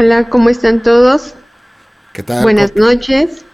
Hola, ¿cómo están todos? ¿Qué tal? Buenas noches.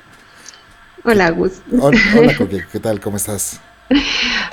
Hola, Gus. Hola, hola ¿qué tal? ¿Cómo estás?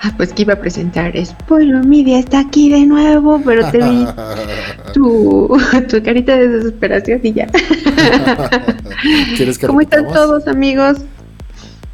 Ah, pues que iba a presentar Spoiler Media está aquí de nuevo, pero te vi tu, tu carita de desesperación y ya. ¿Quieres que ¿Cómo están todos, amigos?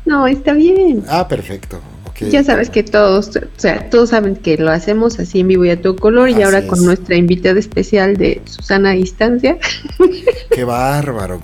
No, está bien. Ah, perfecto. Ya sabes que todos, o sea, todos saben que lo hacemos así en vivo y a tu color y ahora es. con nuestra invitada especial de Susana a Distancia. Qué bárbaro.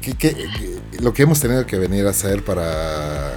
qué- qué- qué- lo que hemos tenido que venir a hacer para,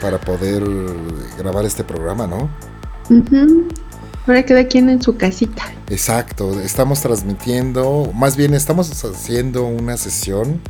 para poder grabar este programa, ¿no? Ahora cada quien en su casita. Exacto. Estamos transmitiendo, más bien estamos haciendo una sesión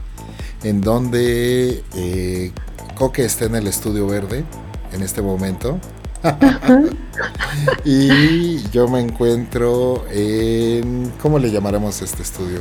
en donde eh, Coque está en el estudio verde en este momento. y yo me encuentro en. ¿Cómo le llamaremos a este estudio?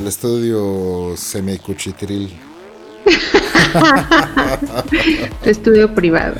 El estudio semicuchitril, Tu estudio privado.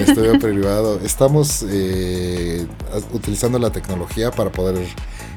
estudio privado. Estamos eh, utilizando la tecnología para poder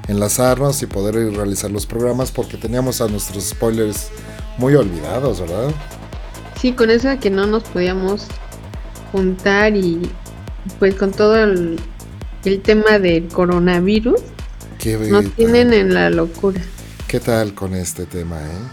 enlazarnos y poder realizar los programas porque teníamos a nuestros spoilers muy olvidados, ¿verdad? Sí, con eso de que no nos podíamos juntar y pues con todo el, el tema del coronavirus ¿Qué, nos tienen en la locura. ¿Qué tal con este tema, eh?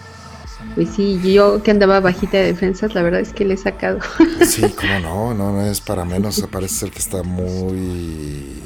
Pues sí, yo que andaba bajita de defensas, la verdad es que le he sacado. Sí, cómo no, no, no es para menos, parece ser que está muy...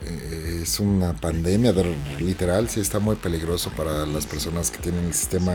eh, es una pandemia, de- literal, sí está muy peligroso para las personas que tienen el sistema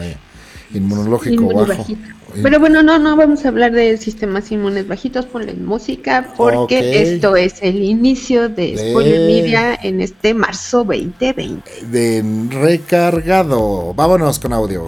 inmunológico bajo. bajito. Pero bueno, no, no vamos a hablar de sistemas inmunes bajitos, ponle música, porque esto es el inicio de De- Spoiler Media en este marzo 2020. De recargado, vámonos con audio.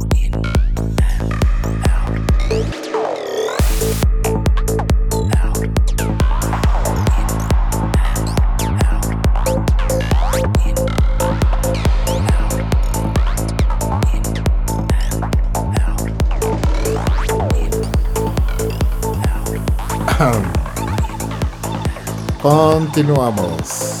Continuamos.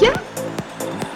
¿Ya?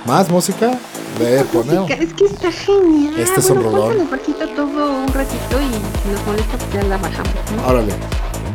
¿Más música? De poner. Música, Es que está genial. Este es un Bueno, póntale bajito todo un ratito y si nos molesta, pues ya la bajamos. ¿no? Órale,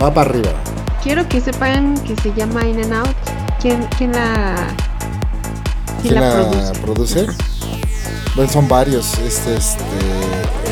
va para arriba. Quiero que sepan que se llama In and Out. ¿Quién, quién la, ¿Quién la produce? produce? Bueno, son varios. Este, este,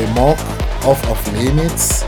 Emok, Off of Limits.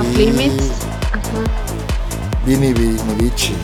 Off y Limits. Ajá. Vini Vinivici.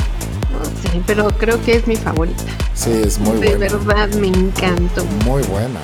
Sé, pero creo que es mi favorita. Sí, es muy de buena. verdad me encantó. Muy buena.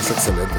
Es excelente.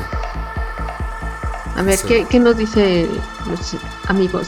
A ver, Sí. ¿qué, ¿qué nos dice los amigos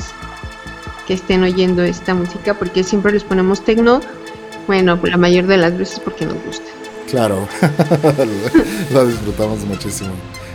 que estén oyendo esta música? Porque siempre les ponemos tecno. Bueno, la mayor de las veces porque nos gusta. Claro, lo disfrutamos muchísimo.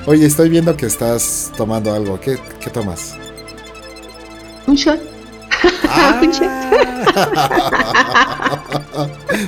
Oye, estoy viendo que estás tomando algo. ¿Qué, qué tomas? Un shot. Ah. Un shot.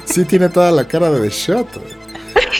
Sí, tiene toda la cara de shot.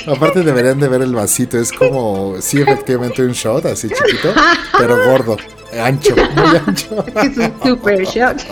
Aparte deberían de ver el vasito, es como, sí, efectivamente un shot, así chiquito, pero gordo, ancho, muy ancho. Es un super shot.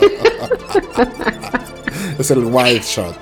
Es el wild shot.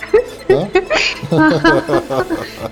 ¿no?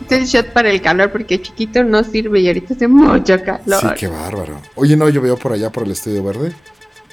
Es el shot para el calor porque chiquito no sirve y ahorita hace mucho calor. Sí, qué bárbaro. Oye, no llovió por allá por el estudio verde.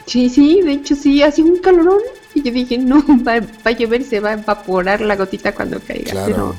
Sí, sí, de hecho sí, hace un calorón. Y yo dije, no, va, va a llover y se va a evaporar la gotita cuando caiga. Claro. Pero,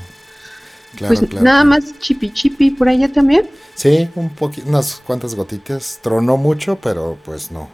Claro, pues claro. nada más chipi chipi por allá también. Sí, un poquito, unas cuantas gotitas. Tronó mucho, pero pues no.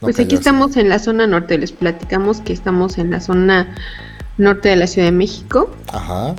No pues aquí así. estamos en la zona norte, les platicamos que estamos en la zona norte de la Ciudad de México. Ajá.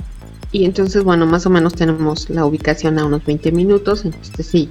Y entonces, bueno, más o menos tenemos la ubicación a unos 20 minutos. Entonces sí,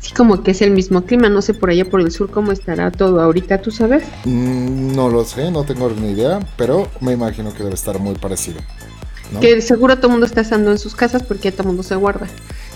sí como que es el mismo clima. No sé por allá por el sur cómo estará todo ahorita, ¿tú sabes? Mm, no lo sé, no tengo ni idea, pero me imagino que debe estar muy parecido. ¿no? Que seguro todo el mundo está estando en sus casas porque todo el mundo se guarda.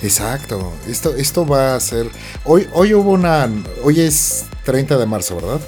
Exacto. Esto, esto va a ser. Hoy, hoy hubo una. Hoy es 30 de marzo, ¿verdad?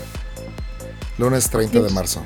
Lunes 30 de marzo.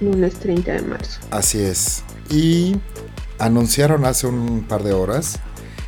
Lunes 30 de marzo. Así es. Y anunciaron hace un par de horas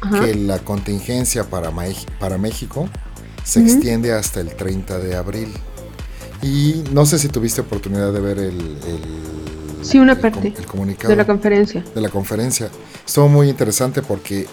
que la contingencia para, para México se extiende hasta el 30 de abril. Y no sé si tuviste oportunidad de ver el, sí, una parte comunicado de la conferencia. De la conferencia. Estuvo muy interesante porque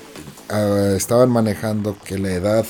ah, estaban manejando que la edad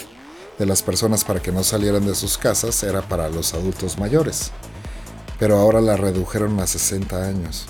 de las personas para que no salieran de sus casas era para los adultos mayores. Pero ahora la redujeron a 60 años.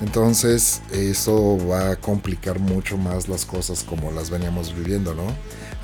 Entonces eso va a complicar mucho más las cosas como las veníamos viviendo, ¿no?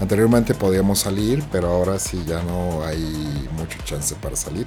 Anteriormente podíamos salir, pero ahora sí ya no hay mucho chance para salir.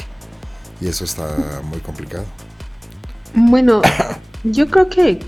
Y eso está muy complicado. Bueno, yo creo que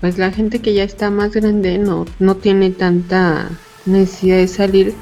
pues la gente que ya está más grande no, no tiene tanta necesidad de salir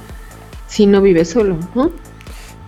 si no vive solo, ¿no?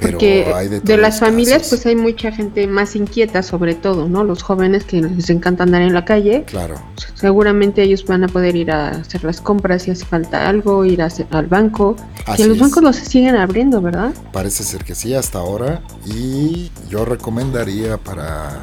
Porque de, las familias pues hay mucha gente más inquieta sobre todo, ¿no? Los jóvenes que les encanta andar en la calle. Claro. Seguramente ellos van a poder ir a hacer las compras si hace falta algo, ir al banco. y los bancos los siguen abriendo, ¿verdad? Parece ser que sí hasta ahora y yo recomendaría para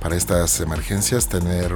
para estas emergencias tener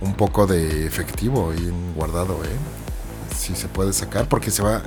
un poco de efectivo ahí guardado, ¿eh? Si se puede sacar porque se va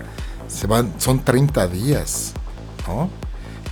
se van son 30 días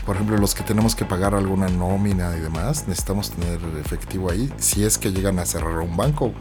por ejemplo, los que tenemos que pagar alguna nómina y demás, necesitamos tener efectivo ahí si es que llegan a cerrar un banco,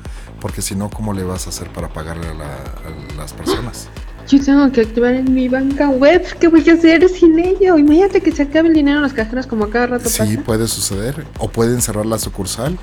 porque si no, ¿cómo le vas a hacer para pagarle a, las personas? Yo tengo que activar en mi banca web, ¿qué voy a hacer sin ello? Imagínate que se acabe el dinero en las cajeras como cada rato. Sí, puede suceder, o pueden cerrar la sucursal,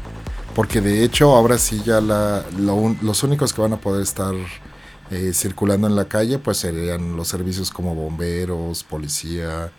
porque de hecho ahora sí ya la, los únicos que van a poder estar eh, circulando en la calle pues serían los servicios como bomberos, policía,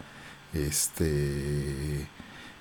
este,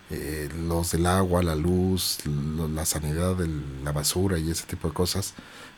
eh, los del agua, la luz, la sanidad, la basura y ese tipo de cosas.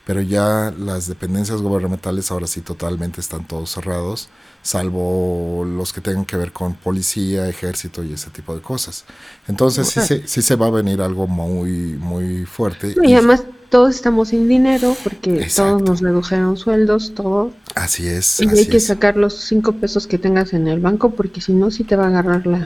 Pero ya las dependencias gubernamentales ahora sí totalmente están todos cerrados, salvo los que tengan que ver con policía, ejército y ese tipo de cosas. Entonces sí se, sí se va a venir algo muy, muy fuerte. y además todos estamos sin dinero porque todos nos redujeron sueldos, todo. Así es. Y hay que sacar los cinco pesos que tengas en el banco porque si no, sí te va a agarrar la,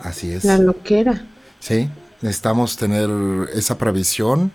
así es. la loquera. Sí, necesitamos tener esa previsión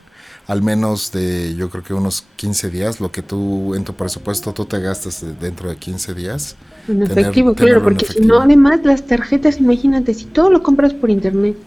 al menos de yo creo que unos 15 días, lo que tú en tu presupuesto tú te gastas dentro de 15 días. En efectivo, claro, porque si no, además las tarjetas, imagínate, si todo lo compras por internet.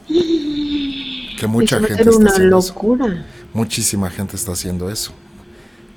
Que mucha gente va una locura muchísima gente está haciendo eso,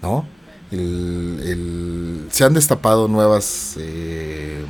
¿no? se han destapado nuevas eh,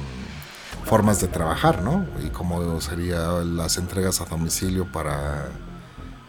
formas de trabajar, ¿no? Y como serían las entregas a domicilio para,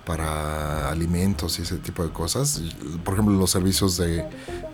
para alimentos y ese tipo de cosas. Por ejemplo, los servicios de,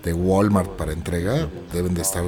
de Walmart para entrega deben de estar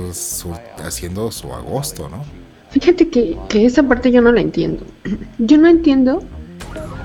haciendo su agosto, ¿no? Fíjate que, que esa parte yo no la entiendo. Yo no entiendo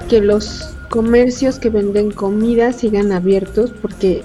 que los comercios que venden comida sigan abiertos porque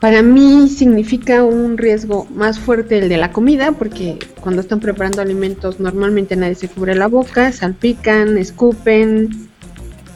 para mí significa un riesgo más fuerte el de la comida porque cuando están preparando alimentos normalmente nadie se cubre la boca, salpican, escupen,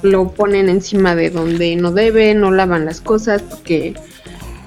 lo ponen encima de donde no deben, no lavan las cosas porque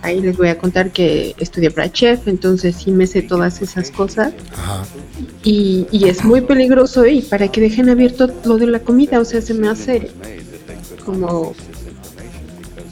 ahí les voy a contar que estudié para chef, entonces sí me sé todas esas cosas. Y, y, es muy peligroso y para que dejen abierto lo de la comida, o sea, se me hace como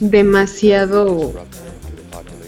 demasiado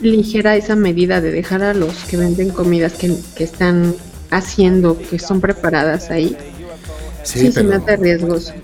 ligera esa medida de dejar a los que venden comidas que, están haciendo, que son preparadas ahí. Sí.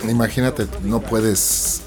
Imagínate, no puedes...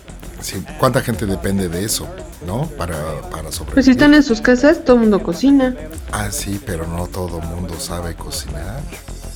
¿Cuánta gente depende de eso? ¿no? Para, para sobrevivir. Pues si están en sus casas, todo el mundo cocina. Ah, sí, pero no todo el mundo sabe cocinar.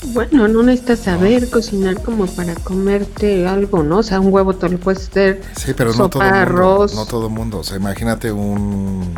Bueno, no necesitas saber cocinar como para comerte algo, ¿no? O sea, un huevo te lo puedes hacer. Sí, pero no todo mundo, arroz. No todo el mundo. O sea, imagínate un,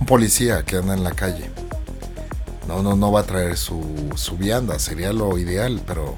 un policía que anda en la calle. No, no, no va a traer su, su vianda, sería lo ideal, pero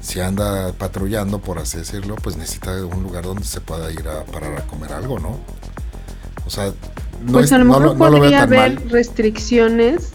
si anda patrullando, por así decirlo, pues necesita un lugar donde se pueda ir a parar a comer algo, ¿no? O sea, no, pues a lo mejor podría haber restricciones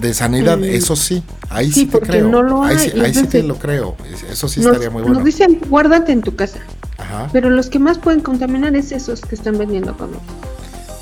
de sanidad, eso sí, ahí sí, te creo. No lo hay. Ahí, sí, te lo creo, eso sí estaría muy bueno. Nos dicen, guárdate en tu casa. Ajá. Pero los que más pueden contaminar es esos que están vendiendo comida.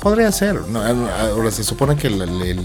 Podría ser. ahora se supone que el, el,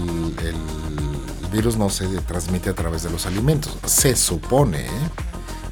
virus no se transmite a través de los alimentos. Se supone, ¿eh?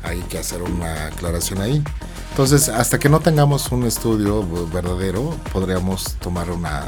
Hay que hacer una aclaración ahí. Entonces, hasta que no tengamos un estudio verdadero, podríamos tomar una,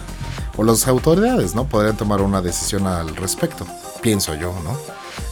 o las autoridades, ¿no? Podrían tomar una decisión al respecto, pienso yo, ¿no?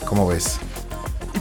¿Cómo ves?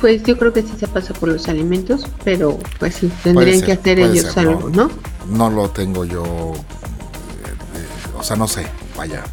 Pues yo creo que sí se pasa por los alimentos, pero pues sí, tendrían que hacer ellos algo, ¿no? ¿no? lo tengo yo, eh, eh, o sea, no sé, vaya,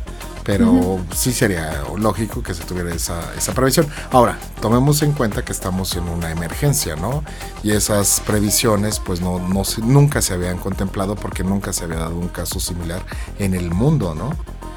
pero sí sería lógico que se tuviera esa, esa previsión. Ahora, tomemos en cuenta que estamos en una emergencia, ¿no? Y esas previsiones pues no, no nunca se habían contemplado porque nunca se había dado un caso similar en el mundo, ¿no?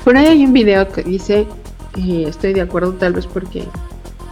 Por ahí hay un video que dice, y estoy de acuerdo tal vez porque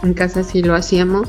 en casa sí lo hacíamos,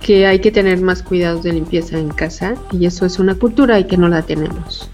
que hay que tener más cuidados de limpieza en casa y eso es una cultura y que no la tenemos.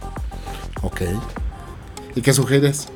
Ok. ¿Y qué sugieres?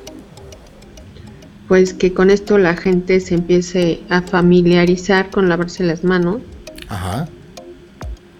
Pues que con esto la gente se empiece a familiarizar con lavarse las manos. Ajá.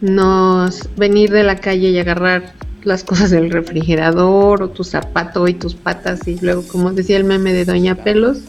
No venir de la calle y agarrar las cosas del refrigerador o tu zapato y tus patas y luego como decía el meme de Doña Pelos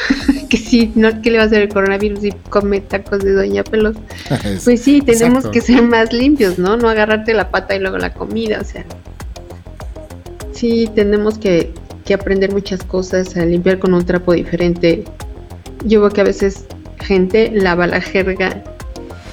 que sí, no que le va a hacer el coronavirus y come tacos de Doña Pelos. pues sí, tenemos que ser más limpios, ¿no? No agarrarte la pata y luego la comida, o sea. Sí, tenemos que que aprender muchas cosas, a limpiar con un trapo diferente. Yo veo que a veces gente lava la jerga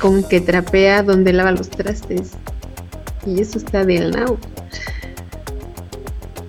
con que trapea donde lava los trastes. Y eso está del now.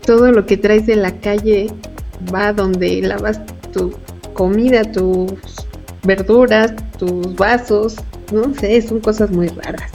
Todo lo que traes de la calle va donde lavas tu comida, tus verduras, tus vasos. No sé, son cosas muy raras.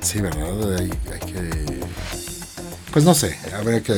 Sí, ¿verdad? Hay, hay que... Pues no sé, habría que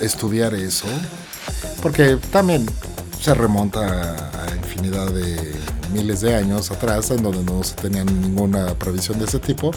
estudiar eso, porque también se remonta a infinidad de miles de años atrás, en donde no se tenía ninguna previsión de ese tipo,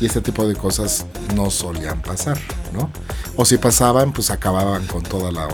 y este tipo de cosas no solían pasar, ¿no? O si pasaban, pues acababan con toda la,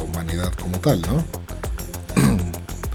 humanidad como tal, ¿no?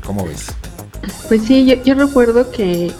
¿Cómo ves? Pues sí, yo, yo recuerdo que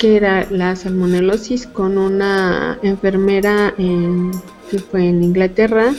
que era la salmonelosis con una enfermera en, que fue en Inglaterra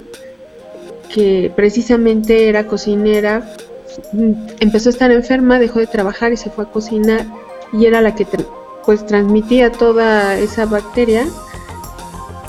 que precisamente era cocinera, empezó a estar enferma, dejó de trabajar y se fue a cocinar y era la que pues transmitía toda esa bacteria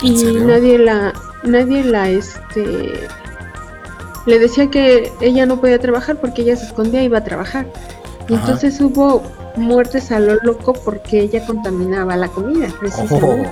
y nadie la nadie la este le decía que ella no podía trabajar porque ella se escondía y iba a trabajar. Y entonces hubo muertes a lo loco porque ella contaminaba la comida, precisamente.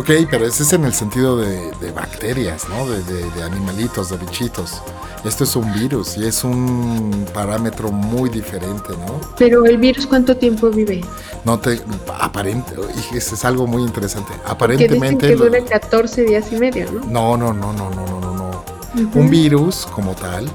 Ok, pero ese es en el sentido de, bacterias, ¿no? De, animalitos, de bichitos. Esto es un virus y es un parámetro muy diferente, ¿no? Pero el virus, ¿cuánto tiempo vive? No te. Aparente. Es algo muy interesante. Aparentemente. Dicen que dura 14 días y medio, ¿no? No, no, no, no, no, no, no. no. Un virus, como tal,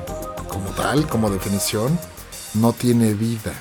como tal, como definición, no tiene vida.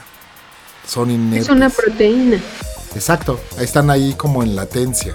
Son inertes. Es una proteína. Exacto. Están ahí como en latencia.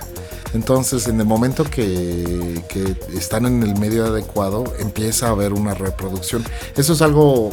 Entonces, en el momento que, están en el medio adecuado, empieza a haber una reproducción. Eso es algo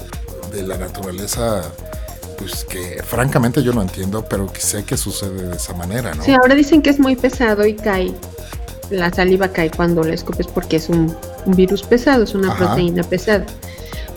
de la naturaleza, pues que francamente yo no entiendo, pero que sé que sucede de esa manera, ¿no? Sí, ahora dicen que es muy pesado y cae. La saliva cae cuando la escupes porque es un, virus pesado, es una proteína pesada.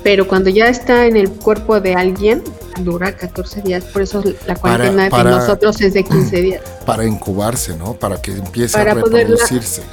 Pero cuando ya está en el cuerpo de alguien, dura 14 días, por eso la cuarentena de nosotros es de 15 días. Para incubarse, ¿no? Para que empiece a reproducirse.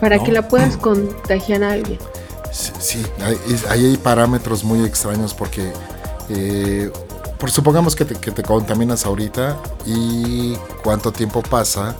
para que la puedas contagiar a alguien. Sí, ahí hay, parámetros muy extraños porque, eh, por supongamos que te, que te contaminas ahorita y cuánto tiempo pasa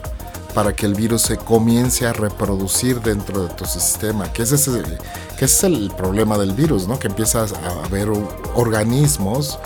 para que el virus se comience a reproducir dentro de tu sistema, que ese es el, que es el problema del virus, ¿no? Que empiezas a haber organismos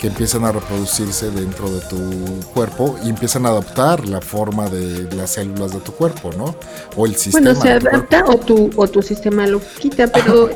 que empiezan a reproducirse dentro de tu cuerpo y empiezan a adaptar la forma de las células de tu cuerpo, ¿no? O el sistema. Bueno, se adapta o tu, o tu sistema lo quita, pero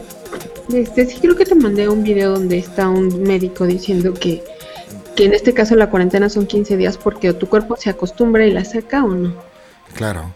este, sí creo que te mandé un video donde está un médico diciendo que, que en este caso la cuarentena son 15 días porque tu cuerpo se acostumbra y la saca o no. Claro.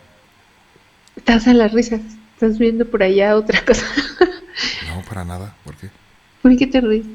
Estás a las risas, estás viendo por allá otra cosa. no, para nada, ¿por qué? ¿Por qué te ríes?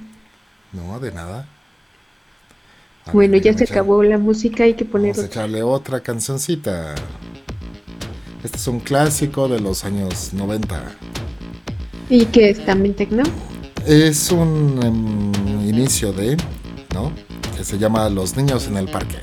No, de nada bueno, ya se acabó la música, hay que poner. Vamos a echarle otra cancioncita. Este es un clásico de los años 90. ¿Y qué es también tecno? Es un em, inicio de, ¿no? Que se llama Los niños en el parque.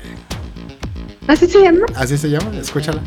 ¿Así se llama? Así se llama, escúchala.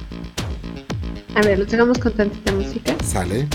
A ver, lo sacamos con tantita música. Sale.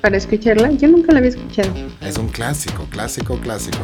Para escucharla. Yo nunca la había escuchado. Es un clásico, clásico, clásico.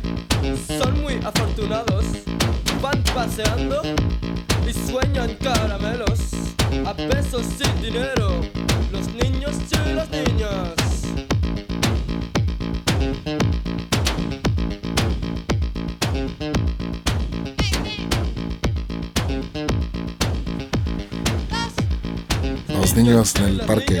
En el parque.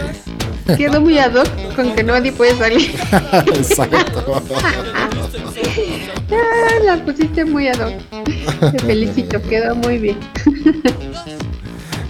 Quedó muy ad hoc con que nadie puede salir. Exacto. Ah, la pusiste muy ad hoc. Te felicito, quedó muy bien.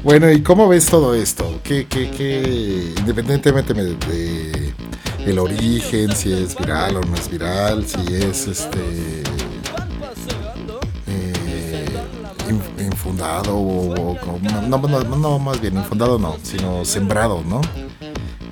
Bueno, ¿y cómo ves todo esto? ¿Qué, qué, qué, independientemente de, el origen, si es viral o no es viral, si es este infundado o, no, no, no, más bien infundado no, sino sembrado, ¿no?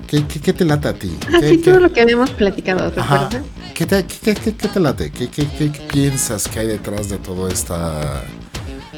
¿Qué, qué, te late a ti? Ah, sí, todo lo que habíamos platicado, ¿recuerdas? ¿Qué te, qué, te late? ¿Qué, ¿Qué, piensas que hay detrás de toda esta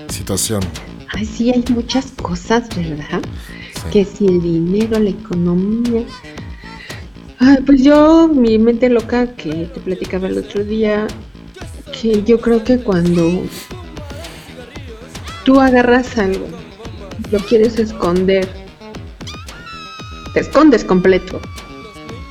situación? Ay, sí, hay muchas cosas, ¿verdad? Que si el dinero, la economía. Ay, pues yo, mi mente loca que te platicaba el otro día, que yo creo que cuando tú agarras algo, lo quieres esconder, te escondes completo.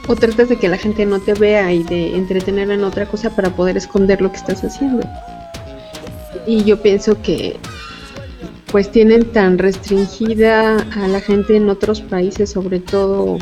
O tratas de que la gente no te vea y de entretener en otra cosa para poder esconder lo que estás haciendo. Y yo pienso que pues tienen tan restringida a la gente en otros países, sobre todo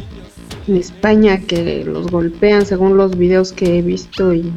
en España, que los golpean según los videos que he visto y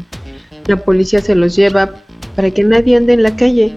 la policía se los lleva para que nadie ande en la calle.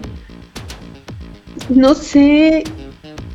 No sé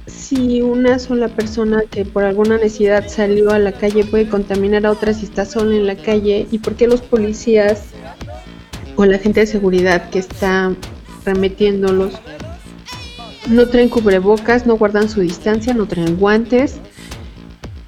si una sola persona que por alguna necesidad salió a la calle puede contaminar a otra si está sola en la calle y por qué los policías o la gente de seguridad que está remetiéndolos no traen cubrebocas, no guardan su distancia, no traen guantes.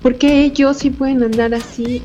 Porque ellos sí pueden andar así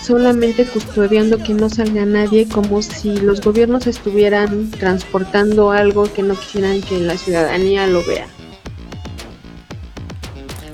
solamente custodiando que no salga nadie, como si los gobiernos estuvieran transportando algo que no quisieran que la ciudadanía lo vea.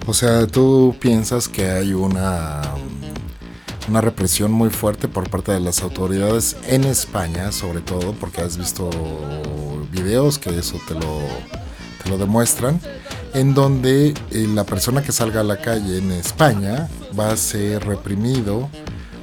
O sea, tú piensas que hay una una represión muy fuerte por parte de las autoridades en España, sobre todo porque has visto videos que eso te lo, lo demuestran, en donde eh, la persona que salga a la calle en España va a ser reprimido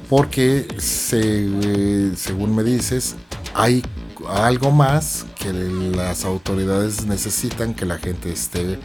porque según me dices, hay algo más que las autoridades necesitan que la gente esté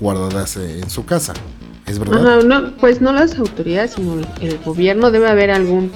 guardada en su casa. ¿Es verdad? no, pues no las autoridades, sino el gobierno debe haber algún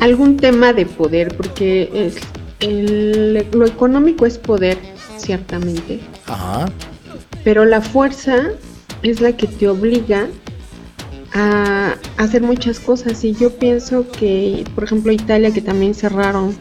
algún tema de poder, porque lo económico es poder, ciertamente. Ajá. Pero la fuerza es la que te obliga a hacer muchas cosas y yo pienso que, por ejemplo, Italia que también cerraron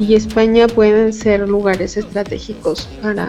y España pueden ser lugares estratégicos para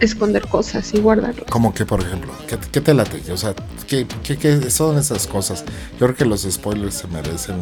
esconder cosas y guardarlas. Como que, por ejemplo, ¿qué, te late? O sea, ¿qué, ¿qué, son esas cosas? Yo creo que los spoilers se merecen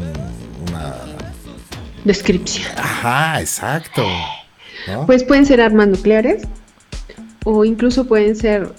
una... Descripción. Ajá, exacto. Pues pueden ser armas nucleares o incluso pueden ser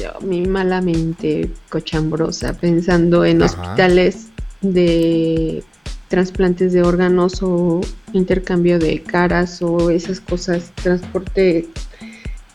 yo, mi malamente cochambrosa, pensando en hospitales de trasplantes de órganos o intercambio de caras o esas cosas, transporte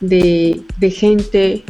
de, de gente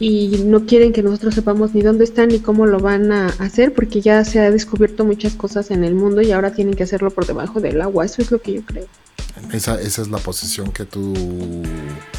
y no quieren que nosotros sepamos ni dónde están ni cómo lo van a hacer porque ya se ha descubierto muchas cosas en el mundo y ahora tienen que hacerlo por debajo del agua. Eso es lo que yo creo. Esa, esa es la posición que tú...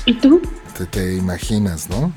¿Y tú? Te, te imaginas, ¿no?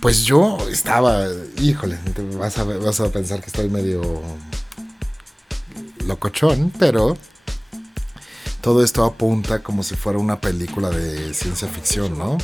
Pues yo estaba, híjole, vas a, vas a pensar que estoy medio locochón, pero todo esto apunta como si fuera una película de ciencia ficción, ¿no?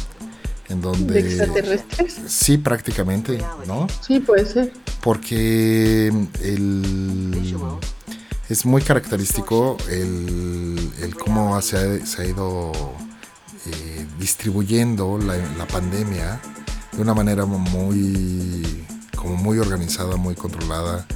En donde... ¿De extraterrestres? Sí, prácticamente, ¿no? Sí, puede ser. Porque el, es muy característico el, el cómo se ha, se ha ido eh, distribuyendo la, la pandemia de una manera muy, como muy organizada, muy controlada,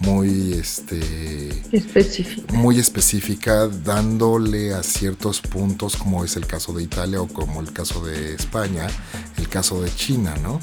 muy este específica. muy específica dándole a ciertos puntos como es el caso de Italia o como el caso de España el caso de China no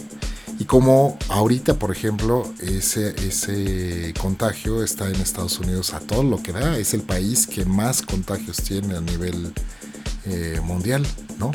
y como ahorita por ejemplo ese ese contagio está en Estados Unidos a todo lo que da es el país que más contagios tiene a nivel eh, mundial no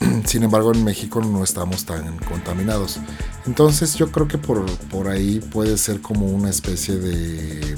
sin embargo, en México no estamos tan contaminados. Entonces yo creo que por, por ahí puede ser como una especie de,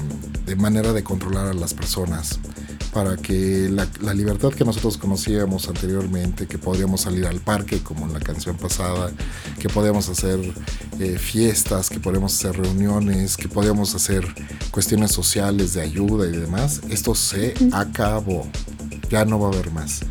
manera de controlar a las personas para que la, libertad que nosotros conocíamos anteriormente, que podíamos salir al parque como en la canción pasada, que podíamos hacer eh, fiestas, que podíamos hacer reuniones, que podíamos hacer cuestiones sociales de ayuda y demás, esto se acabó, ya no va a haber más.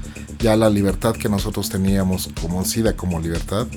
Ya la libertad que nosotros teníamos conocida como libertad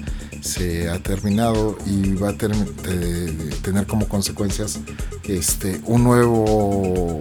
se ha terminado y va a tener como consecuencias este, un nuevo,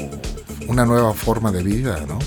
una nueva forma de vida, ¿no?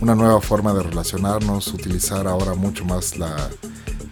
una nueva forma de relacionarnos, utilizar ahora mucho más la,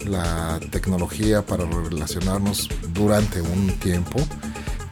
la tecnología para relacionarnos durante un tiempo.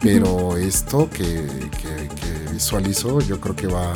Pero esto que, que, visualizo yo creo que va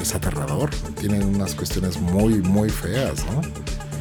es aterrador. Tienen unas cuestiones muy, muy feas, ¿no?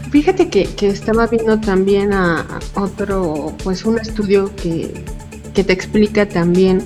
Fíjate que, estaba viendo también a, otro, pues un estudio que, te explica también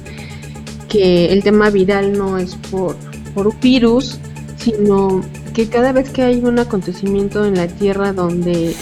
que el tema viral no es por, por virus, sino que cada vez que hay un acontecimiento en la Tierra donde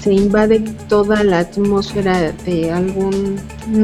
se invade toda la atmósfera de algún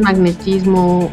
magnetismo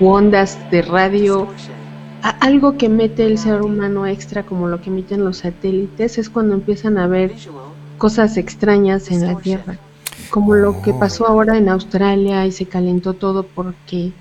o ondas de radio, algo que mete el ser humano extra como lo que emiten los satélites es cuando empiezan a ver cosas extrañas en la Tierra, como lo que pasó ahora en Australia y se calentó todo porque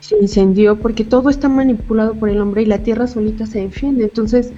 se incendió, porque todo está manipulado por el hombre y la Tierra solita se defiende, entonces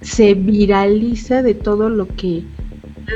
se viraliza de todo lo que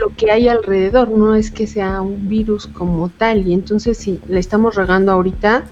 lo que hay alrededor, no es que sea un virus como tal, y entonces si le estamos regando ahorita,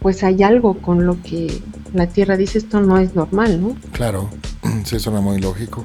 pues hay algo con lo que la Tierra dice esto no es normal, ¿no? Claro, sí suena muy lógico.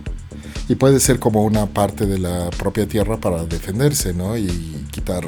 Y puede ser como una parte de la propia Tierra para defenderse, ¿no? Y quitar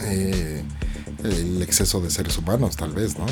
eh, el exceso de seres humanos, tal vez, ¿no?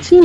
Sí,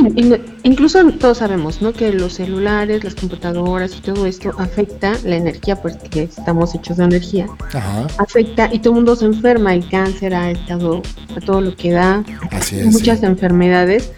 incluso todos sabemos, ¿no? Que los celulares, las computadoras y todo esto afecta la energía, pues que estamos hechos de energía. Ajá. Afecta y todo el mundo se enferma, el cáncer ha estado a todo lo que da, Así es, muchas enfermedades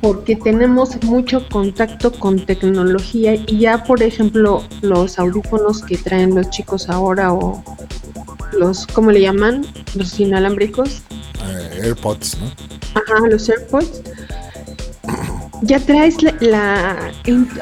porque tenemos mucho contacto con tecnología y ya por ejemplo los audífonos que traen los chicos ahora o los ¿cómo le llaman? los inalámbricos eh, AirPods ¿no? ajá los AirPods ya traes la,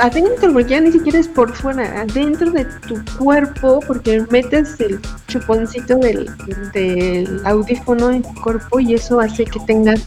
adentro, porque ya ni siquiera es por fuera, adentro de tu cuerpo, porque metes el chuponcito del, del audífono en tu cuerpo y eso hace que tengas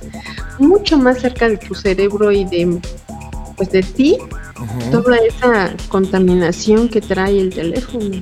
mucho más cerca de tu cerebro y de pues de ti toda esa contaminación que trae el teléfono.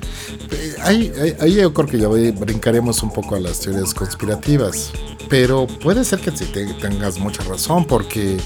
Eh, ahí, ahí, yo creo que ya brincaremos un poco a las teorías conspirativas, pero puede ser que tengas mucha razón porque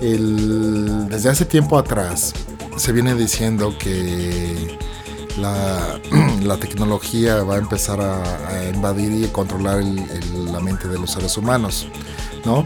desde hace tiempo atrás se viene diciendo que la, tecnología va a empezar a, invadir y controlar la mente de los seres humanos, ¿no?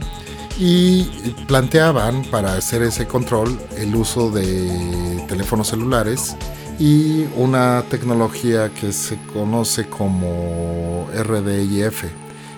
Y planteaban para hacer ese control el uso de teléfonos celulares y una tecnología que se conoce como RDIF,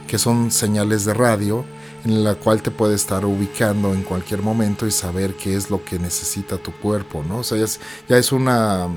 que son señales de radio en la cual te puede estar ubicando en cualquier momento y saber qué es lo que necesita tu cuerpo, ¿no? O sea, ya es, ya es una...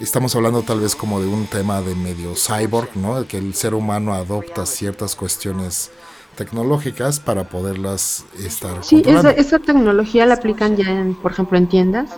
Estamos hablando tal vez como de un tema de medio cyborg, ¿no? Que el ser humano adopta ciertas cuestiones tecnológicas para poderlas estar Sí, esa, esa, tecnología la aplican ya, en, por ejemplo, en tiendas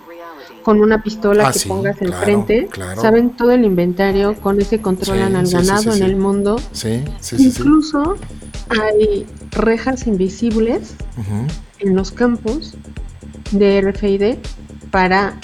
con una pistola ah, que pongas enfrente, saben todo el inventario, con ese controlan al ganado en el mundo. Incluso hay rejas invisibles en los campos de RFID para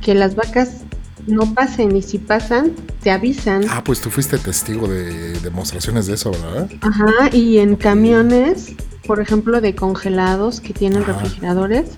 que las vacas no pasen y si pasan te avisan. Ah, pues tú fuiste testigo de demostraciones de eso, ¿verdad? Ajá, y en camiones por ejemplo, de congelados que tienen refrigeradores,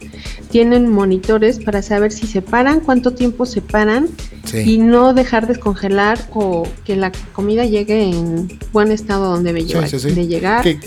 tienen monitores para saber si se paran, cuánto tiempo se paran y no dejar descongelar o que la comida llegue en buen estado donde debe de llegar. Que,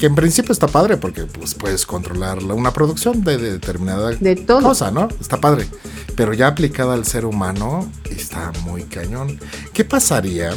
en principio está padre porque pues puedes controlar una producción de, determinada cosa, ¿no? Está padre. Pero ya aplicada al ser humano está muy cañón. ¿Qué pasaría?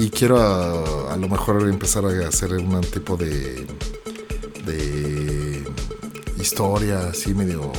Y quiero a lo mejor empezar a hacer un tipo de de historia así medio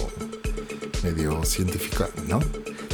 medio científica, ¿no?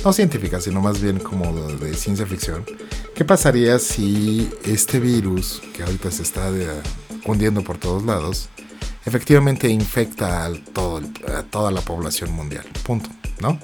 No científica, sino más bien como de, ciencia ficción. ¿Qué pasaría si este virus, que ahorita se está hundiendo por todos lados, efectivamente infecta a, todo, a toda la población mundial? Punto, ¿no?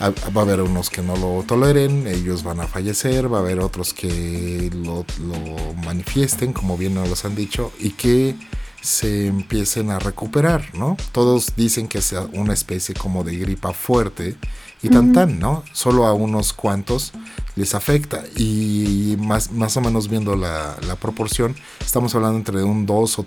Va a haber unos que no lo toleren, ellos van a fallecer, va a haber otros que lo, lo manifiesten, como bien nos los han dicho, y que se empiecen a recuperar, ¿no? Todos dicen que es una especie como de gripa fuerte y tan tan, ¿no? Solo a unos cuantos les afecta y más, más o menos viendo la, proporción, estamos hablando entre un 2 o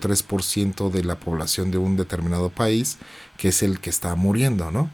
3% de la población de un determinado país que es el que está muriendo, ¿no?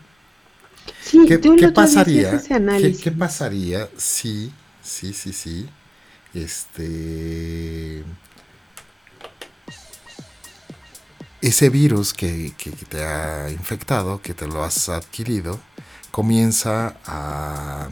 Sí, ¿Qué, pasaría? ¿qué, ¿Qué pasaría si, sí, sí, sí, este ese virus que, te ha infectado, que te lo has adquirido, comienza a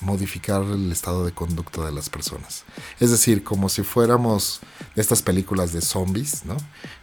modificar el estado de conducta de las personas. Es decir, como si fuéramos de estas películas de zombies, ¿no?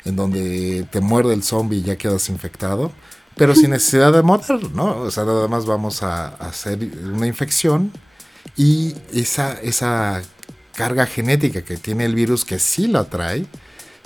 En donde te muerde el zombie y ya quedas infectado, pero sin necesidad de morir, ¿no? O sea, nada más vamos a, hacer una infección y esa, esa carga genética que tiene el virus que sí lo trae,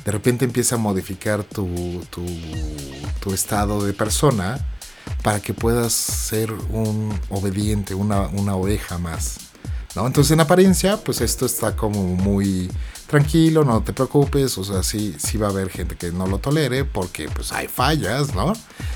de repente empieza a modificar tu, tu, estado de persona para que puedas ser un obediente, una, una oveja más. ¿no? Entonces en apariencia, pues esto está como muy tranquilo, no te preocupes, o sea, sí, sí va a haber gente que no lo tolere porque pues hay fallas, ¿no?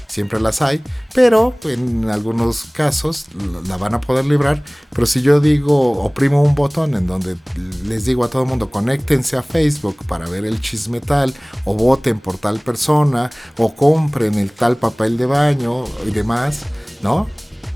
Siempre las hay, pero en algunos casos la van a poder librar, pero si yo digo, oprimo un botón en donde les digo a todo el mundo, conéctense a Facebook para ver el chismetal, o voten por tal persona, o compren el tal papel de baño y demás, ¿no?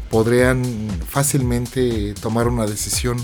Podrían fácilmente tomar una decisión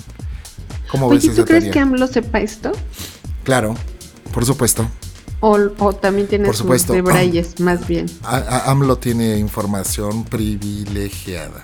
¿Cómo Oye, ¿tú crees que AMLO sepa esto? Claro, por supuesto. O, también tiene por sus debrayes, más bien. AMLO tiene información privilegiada.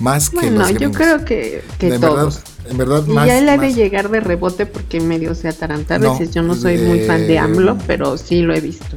Más que bueno, yo creo que, que todos. en verdad, y ya él ha de llegar de rebote porque medio se ataranta. A veces yo no soy muy fan de AMLO, pero sí lo he visto.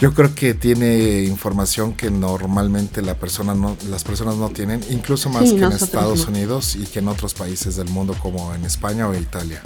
Yo creo que tiene información que normalmente la persona no, las personas no tienen, incluso más que en Estados Unidos y que en otros países del mundo como en España o Italia.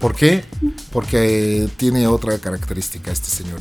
¿Por qué? Porque tiene otra característica este señor.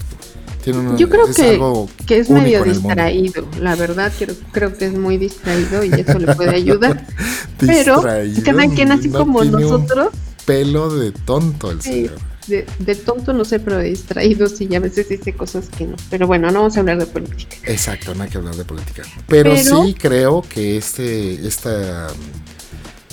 Tiene Yo creo que, que, es medio distraído, la verdad creo, creo que es muy distraído y eso le puede ayudar. Pero cada quien así como nosotros. pelo de tonto el señor de, tonto no sé, pero de distraído sí, y a veces dice cosas que no. Pero bueno, no vamos a hablar de política. Exacto, no hay que hablar de política. Pero, sí creo que este, esta,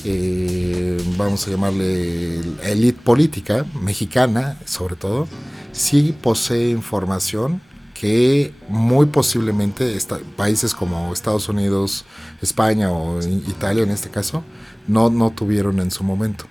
eh, vamos a llamarle elite política mexicana, sobre todo, sí posee información que muy posiblemente países como Estados Unidos, España o Italia en este caso, no, no tuvieron en su momento.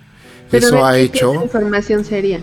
Pero Eso ha hecho. ¿qué información sería?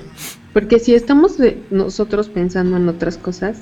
Porque si estamos nosotros pensando en otras cosas,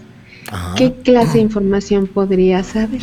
¿qué clase de información podría saber?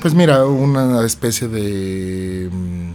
Pues mira, una especie de. Mm,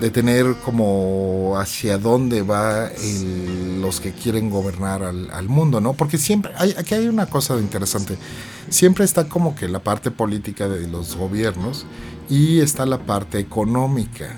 de tener como hacia dónde va los que quieren gobernar al, mundo, ¿no? Porque siempre, hay, aquí hay una cosa interesante, siempre está como que la parte política de los gobiernos y está la parte económica,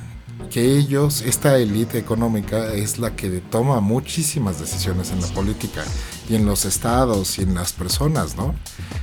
que ellos, esta élite económica es la que toma muchísimas decisiones en la política y en los estados y en las personas, ¿no?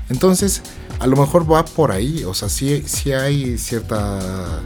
Entonces, a lo mejor va por ahí, o sea, sí, hay cierta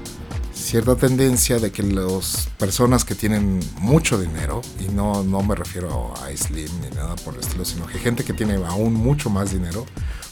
cierta tendencia de que las personas que tienen mucho dinero, y no, no me refiero a Slim ni nada por el estilo, sino que gente que tiene aún mucho más dinero,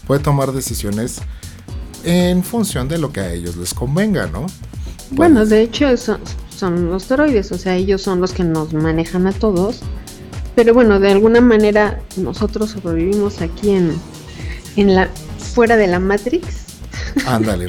puede tomar decisiones en función de lo que a ellos les convenga, ¿no? Bueno, de hecho son, son los toroides, o sea, ellos son los que nos manejan a todos, pero bueno, de alguna manera nosotros sobrevivimos aquí en, en la fuera de la Matrix. Ándale,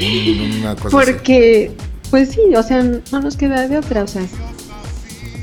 una cosa Porque pues sí, o sea, no nos queda de otra, o sea,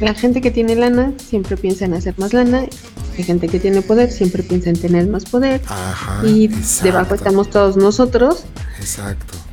la gente que tiene lana siempre piensa en hacer más lana, la gente que tiene poder siempre piensa en tener más poder. Ajá, y debajo estamos todos nosotros. Exacto.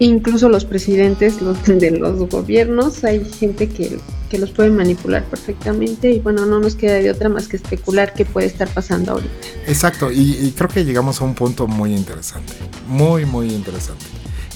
Incluso los presidentes los, de los gobiernos, hay gente que, que los puede manipular perfectamente y bueno, no nos queda de otra más que especular qué puede estar pasando ahorita. Exacto, y, y creo que llegamos a un punto muy interesante, muy, muy interesante.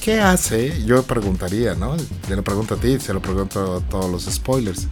¿qué hace? Yo preguntaría, ¿no? Te lo pregunto a ti, se lo pregunto a todos los spoilers.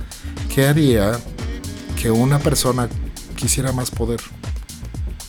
¿Qué haría que una persona quisiera más poder?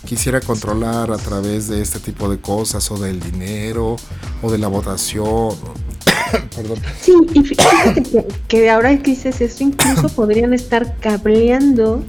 Quisiera controlar a través de este tipo de cosas, o del dinero, o de la votación. Perdón. Sí, y fíjate que, que ahora que dices eso, incluso podrían estar cableando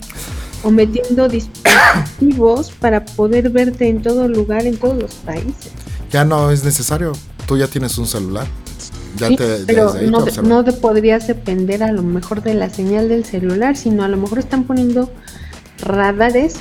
o metiendo dispositivos para poder verte en todo lugar, en todos los países. Ya no es necesario tú ya tienes un celular. Ya te, pero no, no te podrías depender a lo mejor de la señal del celular, sino a lo mejor están poniendo radares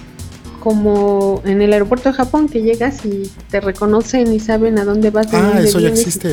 como en el aeropuerto de Japón que llegas y te reconocen y saben a dónde vas. Ah, eso ya existe.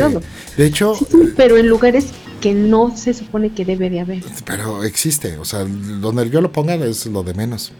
De hecho, pero en lugares que no se supone que debe de haber. Pero existe, o sea, donde yo lo ponga es lo de menos.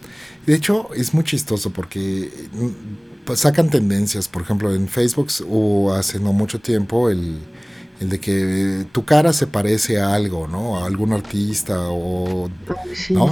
De hecho, es muy chistoso porque pues, sacan tendencias, por ejemplo, en Facebook hubo hace no mucho tiempo el, de que tu cara se parece a algo, ¿no? A algún artista o... ¿no?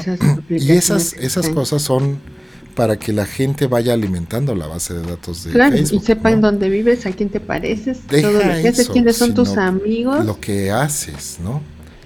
y esas, esas cosas son para que la gente vaya alimentando la base de datos de claro, Facebook. Y sepan dónde vives, a quién te pareces, todo lo que haces, quiénes son tus amigos. Lo que haces, ¿no?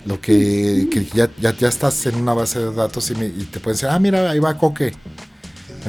Lo que, que ya, ya, ya, estás en una base de datos y, y te pueden decir, ah, mira, ahí va Coque.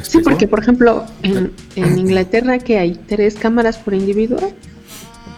Sí, porque por ejemplo, en, Inglaterra que hay tres cámaras por individuo.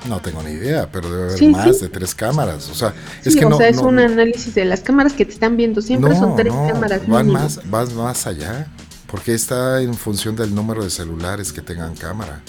No tengo ni idea, pero debe haber más de tres cámaras. O sea, es que o no. sea, es un análisis de las cámaras que te están viendo. Siempre son tres cámaras. Van más, vas más allá. Porque está en función del número de celulares que tengan cámara.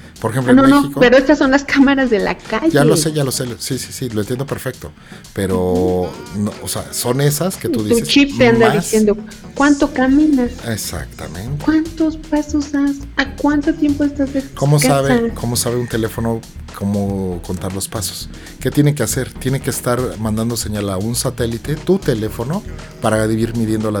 Por ejemplo, ah, no, no, pero estas son las cámaras de la calle. Ya lo sé, ya lo sé. Sí, sí, sí, lo entiendo perfecto. Pero, o sea, son esas que tú dices. Tu chip te anda diciendo cuánto caminas. Exactamente. ¿Cuántos pasos das? ¿A cuánto tiempo estás de ¿Cómo sabe, ¿Cómo sabe un teléfono cómo contar los pasos? ¿Qué tiene que hacer? Tiene que estar mandando señal a un satélite, tu teléfono, para ir midiendo la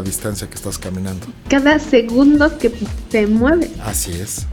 distancia que estás caminando. Cada segundo que te mueve. Así es.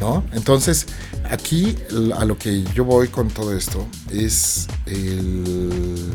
¿No? Entonces, aquí a lo que yo voy con todo esto es el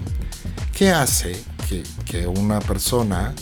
qué hace que, que una persona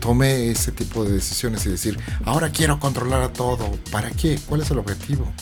tome ese tipo de decisiones y decir, ahora quiero controlar a todo, ¿para qué? ¿Cuál es el objetivo?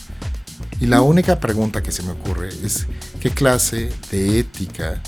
Y la única pregunta que se me ocurre es, ¿qué clase de ética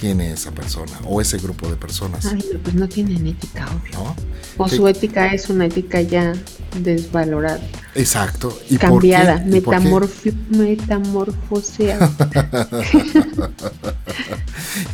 tiene esa persona o ese grupo de personas. Ay, pues no tienen ética, obvio. O su ética es una ética ya desvalorada. Exacto. ¿Y Cambiada, metamorfoseada.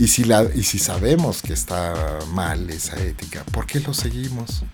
y, si la, y si sabemos que está mal esa ética, ¿por qué lo seguimos?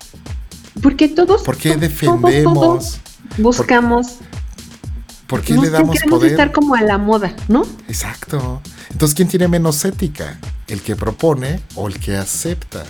Porque todos... ¿Por qué defendemos? buscamos... ¿Por qué le damos queremos poder? estar como a la moda, ¿no? Exacto. Entonces, ¿quién tiene menos ética? ¿El que propone o el que acepta?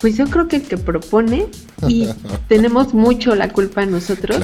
Pues yo creo que el que propone y tenemos mucho la culpa nosotros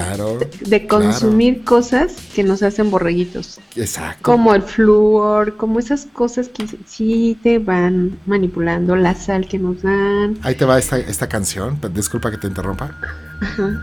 de, consumir cosas que nos hacen borreguitos. Exacto. Como el flúor, como esas cosas que sí te van manipulando, la sal que nos dan. Ahí te va esta, esta canción, disculpa que te interrumpa.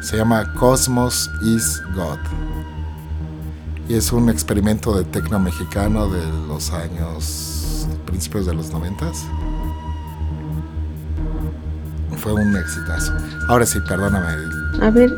Se llama Cosmos is God y es un experimento de tecno mexicano de los años principios de los noventas. Fue un exitazo. Ahora sí, perdóname. A ver,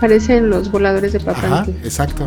parecen los voladores de papá. exacto.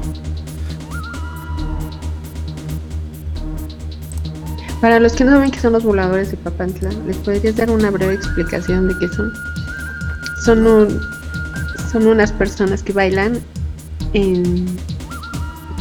Para los que no saben qué son los voladores de Papantla, ¿les podrías dar una breve explicación de qué son? Son un, son unas personas que bailan en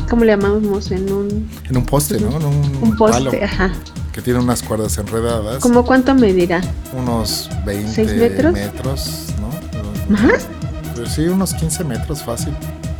¿cómo le llamamos? En un en un poste, ¿no? En un, poste, ajá. Que tiene unas cuerdas enredadas. ¿Cómo cuánto medirá? Unos 20 metros? ¿no? ¿Más? Pues sí, unos 15 metros fácil,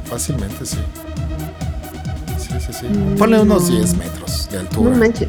fácilmente sí. Sí, sí, sí. Ponle unos 10 metros de altura. No manches.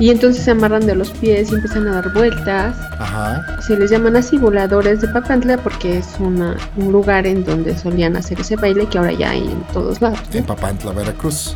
Y entonces se amarran de los pies y empiezan a dar vueltas. Ajá. Se les llaman así voladores de Papantla porque es una, un lugar en donde solían hacer ese baile que ahora ya hay en todos lados. En Papantla, Veracruz.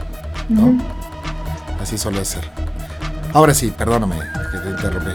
¿no? Así suele ser. Ahora sí, perdóname que te interrumpí.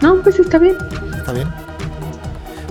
No, pues está bien. Está bien.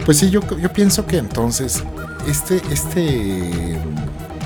Pues sí, yo, yo pienso que entonces este, este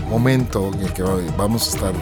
momento en el que vamos a estar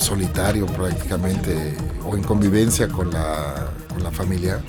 solitario prácticamente o en convivencia con la, con la familia,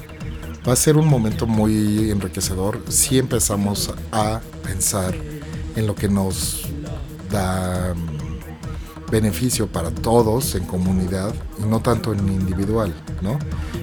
va a ser un momento muy enriquecedor si empezamos a pensar en lo que nos da mm, beneficio para todos en comunidad y no tanto en individual, ¿no?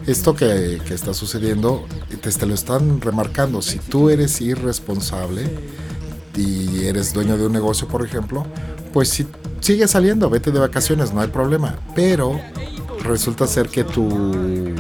Esto que, que está sucediendo te, te, lo están remarcando. Si tú eres irresponsable y eres dueño de un negocio, por ejemplo, pues si sigue saliendo, vete de vacaciones, no hay problema. Pero resulta ser que tu,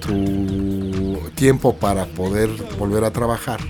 tu tiempo para poder volver a trabajar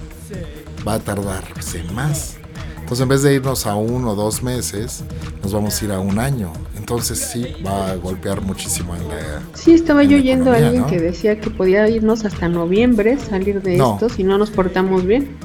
va a tardarse más. Entonces en vez de irnos a uno o dos meses, nos vamos a ir a un año. Entonces sí, va a golpear muchísimo en la... Sí, estaba yo oyendo a alguien que decía que podía irnos hasta noviembre, salir de esto, si no nos portamos bien.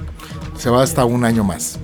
Se va hasta un año más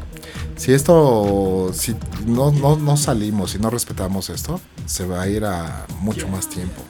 si esto, si no, no, salimos y no respetamos esto, se va a ir a mucho más tiempo.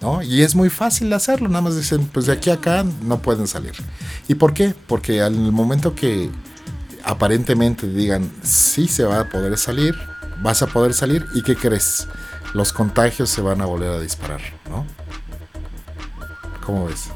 ¿no? Y es muy fácil hacerlo, nada más dicen, pues de aquí a acá no pueden salir. ¿Y por qué? Porque al momento que aparentemente digan, sí se va a poder salir, vas a poder salir, ¿y qué crees? Los contagios se van a volver a disparar, ¿no? ¿Cómo ves?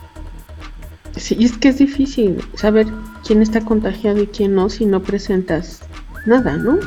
Sí, es que es difícil saber quién está contagiado y quién no si no presentas nada, ¿no?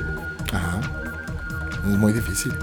Ajá. Es muy difícil,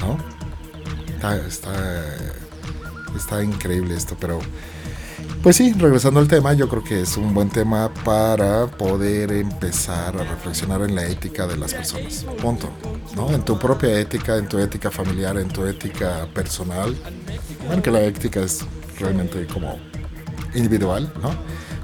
¿no? Está, está, increíble esto, pero pues sí, regresando al tema, yo creo que es un buen tema para poder empezar a reflexionar en la ética de las personas. Punto. ¿no? En tu propia ética, en tu ética familiar, en tu ética personal. Bueno, que la ética es realmente como individual, ¿no?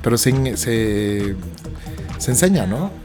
Pero se, se, se enseña, ¿no?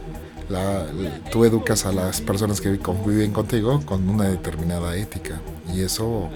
La, tú educas a las personas que conviven contigo con una determinada ética y eso...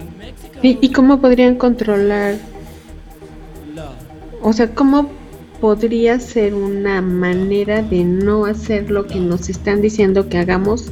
¿Y, cómo podrían controlar? O sea, ¿cómo podría ser una manera de no hacer lo que nos están diciendo que hagamos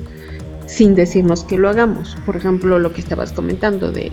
sin decirnos que lo hagamos? Por ejemplo, lo que estabas comentando de,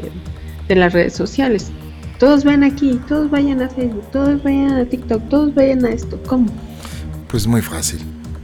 de las redes sociales. Todos van aquí, todos vayan a Facebook, todos vayan a TikTok, todos vayan a esto. ¿Cómo? Pues muy fácil,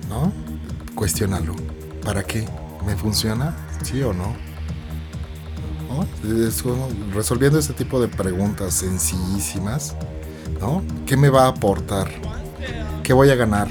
¿no? Cuestiónalo. ¿Para qué? ¿Me funciona? ¿Sí o no? resolviendo este tipo de preguntas sencillísimas, ¿no? ¿Qué me va a aportar? ¿Qué voy a ganar?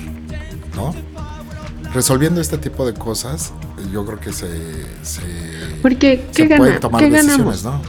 ¿No? Resolviendo este tipo de cosas, yo creo que se, se, Porque, ¿qué pueden tomar decisiones, ¿no?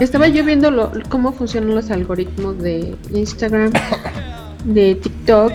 Estaba yo viendo cómo funcionan los algoritmos de Instagram, de TikTok.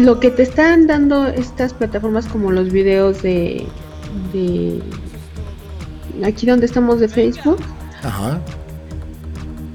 Lo que te están dando estas plataformas como los videos de, de aquí donde estamos de Facebook.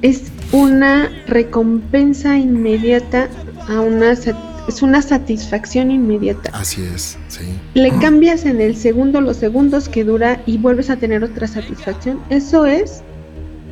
Es una recompensa inmediata a una es una satisfacción inmediata. Así es, sí. Le cambias en el segundo los segundos que dura y vuelves a tener otra satisfacción. Eso es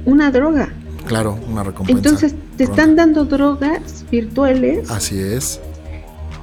una droga. Claro, una recompensa. Entonces te están dando drogas virtuales. Así es.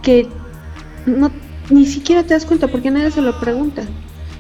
Que no ni siquiera te das cuenta porque nadie se lo pregunta.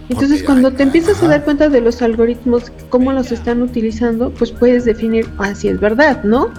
Entonces, cuando te empiezas a dar cuenta de los algoritmos, cómo los están utilizando, pues puedes definir, ah, si es verdad, ¿no?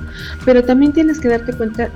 Pero también tienes que darte cuenta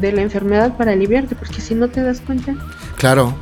de la enfermedad para aliviarte, porque si no te das cuenta. Claro,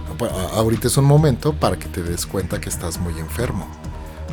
ahorita es un momento para que te des cuenta que estás muy enfermo.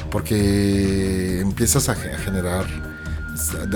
Porque empiezas a generar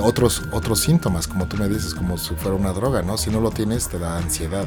otros, otros síntomas, como tú me dices, como si fuera una droga, ¿no? Si no lo tienes, te da ansiedad,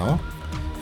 ¿no?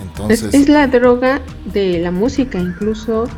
Entonces... Es, la droga de la música, incluso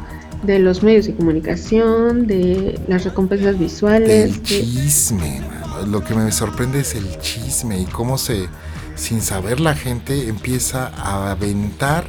de los medios de comunicación, de las recompensas visuales. El chisme, lo que me sorprende es el chisme y cómo se, sin saber la gente, empieza a aventar,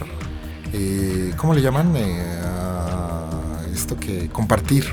eh, ¿cómo le llaman? Eh, esto que compartir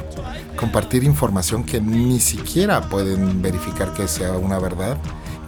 compartir información que ni siquiera pueden verificar que sea una verdad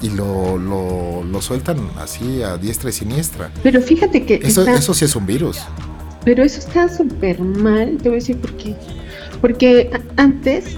y lo, lo, sueltan así a diestra y siniestra. Pero fíjate que... Eso, eso sí es un virus. Pero eso está súper mal, te voy a decir por qué. Porque antes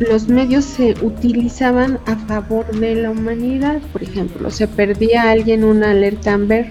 los medios se utilizaban a favor de la humanidad, por ejemplo, se perdía alguien una alerta Amber.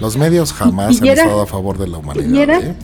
Los medios jamás han estado a favor de la humanidad. ¿eh?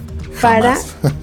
para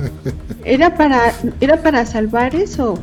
era para era para salvar eso.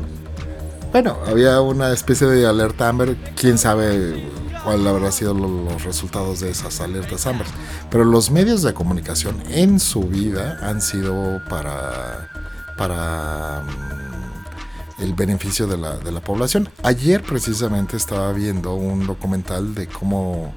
Bueno, había una especie de alerta Amber, quién sabe cuál habrá sido los resultados de esas alertas Amber, pero los medios de comunicación en su vida han sido para para mm, el beneficio de la, de la población. Ayer precisamente estaba viendo un documental de cómo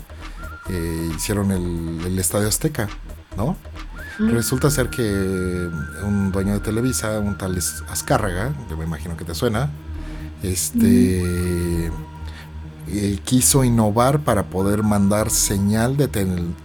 eh, hicieron el, el Estadio Azteca, ¿no? Resulta ser que un dueño de Televisa, un tal Azcárraga, que me imagino que te suena, este eh, quiso innovar para poder mandar señal de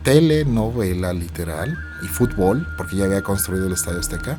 telenovela literal y fútbol, porque ya había construido el Estadio Azteca,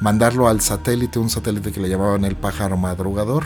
mandarlo al satélite, un satélite que le llamaban el pájaro madrugador,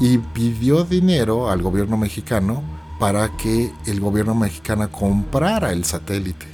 y pidió dinero al gobierno mexicano para que el gobierno mexicano comprara el satélite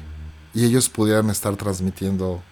y ellos pudieran estar transmitiendo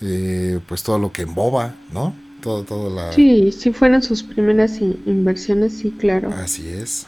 eh, pues todo lo que emboba, ¿no? Todo, todo la... Sí, si fueran sus primeras inversiones, sí, claro. Así es,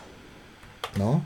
¿no?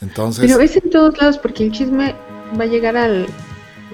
Entonces... Pero es en todos lados porque el chisme va a llegar al...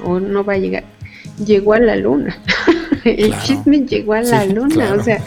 o no va a llegar, llegó a la luna. el chisme llegó a la luna, o sea,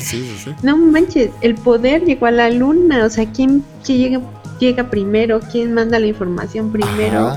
no manches, el poder llegó a la luna, o sea, ¿quién llega, llega primero? ¿Quién manda la información primero?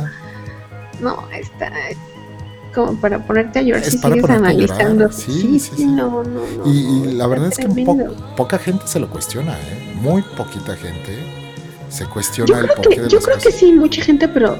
no, está como para ponerte a llorar si sigues analizando. Sí, sí, sí, No, no, no, y, la verdad es que poca gente se lo cuestiona, ¿eh? Muy poquita gente se cuestiona el porqué que, de Yo creo que sí, mucha gente, pero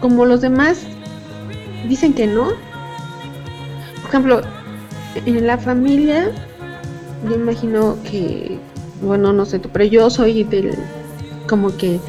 como los demás dicen que no. Por ejemplo, en la familia, yo imagino que, bueno, no sé tú, pero yo soy del, como que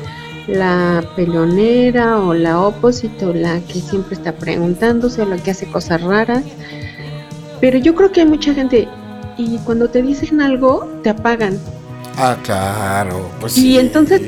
la peleonera o la opositor, la que siempre está preguntándose o la que hace cosas raras. Pero yo creo que hay mucha gente y cuando te dicen algo te apagan. Ah, claro, pues Y entonces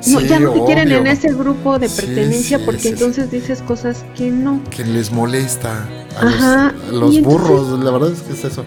ya no te quieren en ese grupo de pertenencia porque entonces dices cosas que no. Que les molesta a los, burros, la verdad es que es eso.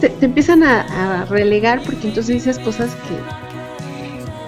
Te, empiezan a, a, relegar porque entonces dices cosas que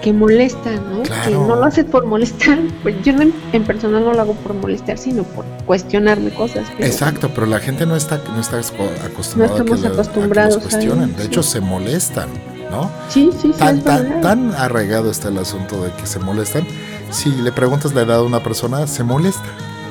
que molesta, ¿no? Que no lo haces por molestar. Pues yo en, personal no lo hago por molestar, sino por cuestionarme cosas. Exacto, pero la gente no está, no está acostumbrada a, que acostumbrados los cuestionen. de hecho, se molestan, ¿no? Sí, sí, tan, sí. Tan, arraigado está el asunto de que se molestan. Si le preguntas la edad a una persona, se molesta.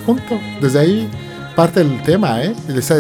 Punto. Desde ahí parte el tema, ¿eh? Esa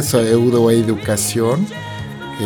educación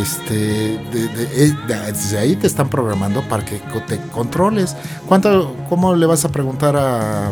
este, eh, desde ahí te están programando para que te controles. ¿Cuánto, ¿Cómo le vas a preguntar a,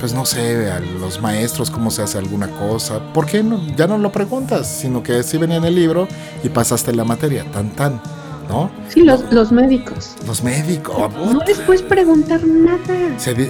pues no sé, a los maestros cómo se hace alguna cosa? ¿Por qué no? Ya no lo preguntas, sino que si ven en el libro y pasaste la materia, tan tan. ¿No? Sí, los, los médicos. Los médicos. No les puedes preguntar nada.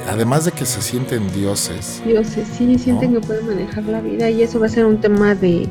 además de que se sienten dioses. Dioses, sí, sienten que pueden manejar la vida y eso va a ser un tema de,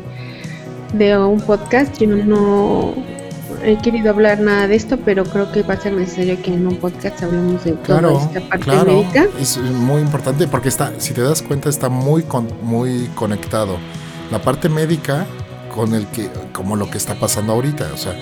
de un podcast. Yo no he querido hablar nada de esto, pero creo que va a ser necesario que en un podcast hablemos de toda esta parte médica. Es muy importante porque está, si te das cuenta, está muy muy conectado. La parte médica con el que, como lo que está pasando ahorita, o sea,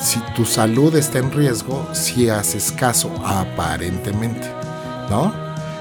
si tu salud está en riesgo, si haces caso, aparentemente, ¿no?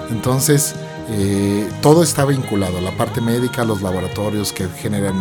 Entonces, eh, todo está vinculado, la parte médica, los laboratorios que generan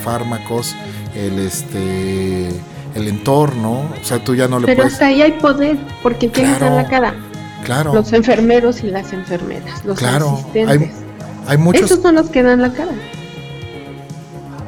fármacos, el este el entorno, o sea, tú ya no le Pero hasta ahí hay poder, porque tienes en la cara. Claro. Los enfermeros y las enfermeras, los Claro, asistentes. hay- Hay muchos. Esos son los que dan la cara.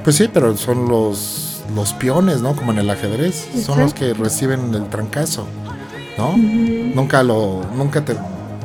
Pues sí, pero son los, los peones, ¿no? Como en el ajedrez. Son los que reciben el trancazo, ¿no? Nunca lo. Nunca te.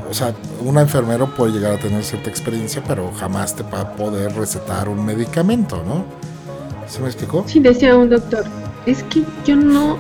O sea, un enfermero puede llegar a tener cierta experiencia, pero jamás te va a poder recetar un medicamento, ¿no? ¿Se me explicó? Sí, decía un doctor, es que yo no,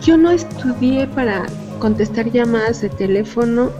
yo no estudié para contestar llamadas de teléfono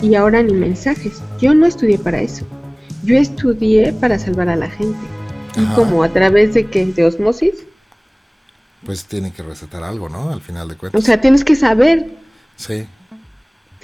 y ahora ni mensajes. Yo no estudié para eso. Yo estudié para salvar a la gente. Y como a través de que de osmosis, Pues tiene que recetar algo, ¿no? Al final de cuentas. o sea, tienes que saber, sí.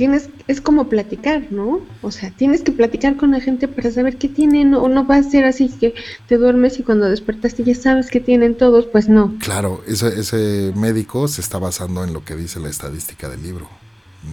Tienes es como platicar, ¿no? O sea, tienes que platicar con la gente para saber qué tienen o no va a ser así que te duermes y cuando despertaste ya sabes qué tienen todos, pues no. Claro, ese, ese médico se está basando en lo que dice la estadística del libro,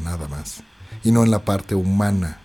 nada más. Y no en la parte humana.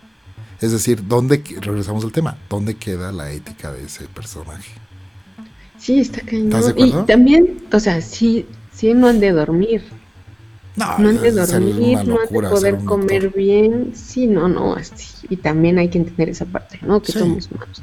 Es decir, ¿dónde, regresamos al tema, ¿dónde queda la ética de ese personaje? Sí, está cañón. ¿Estás de Y también, o sea, sí, sí no han de dormir, No, no han de dormir, no locura poder comer doctor. bien, sí, no, no, así. Y también hay que entender esa parte, ¿no? Que Sí. somos humanos.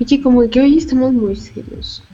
Oye, como que hoy estamos muy serios.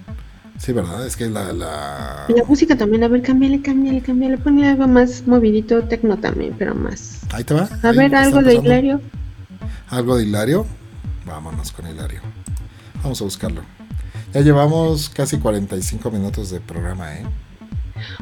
Sí, ¿verdad? Es que la... la... La música también, a ver, cámbiale, cámbiale, cámbiale, ponle algo más movidito, tecno también, pero más. Ahí te va. A ahí ver, algo de. Hilario. ¿Algo de Hilario? Vámonos con Hilario. Vamos a buscarlo. Ya llevamos casi 45 minutos de programa, ¿eh?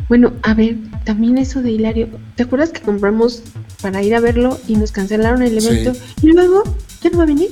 Bueno, a ver, también eso de Hilario. ¿Te acuerdas que compramos para ir a verlo y nos cancelaron el Sí. evento? Y luego, ¿ya no va a venir?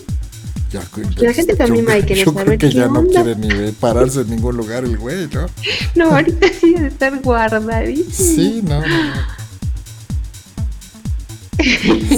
Ya, La gente también va a querer yo saber creo que qué ya no quiere ni pararse en ningún lugar el güey, ¿no? No, ahorita sí debe estar guardadísimo. Sí, no, no, no.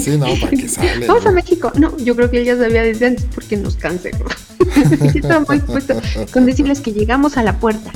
Sí, no, para que sale. Vamos a. México. No, yo creo que él ya sabía desde antes porque nos canceló. Estaba muy puesto con decirles que llegamos a la puerta.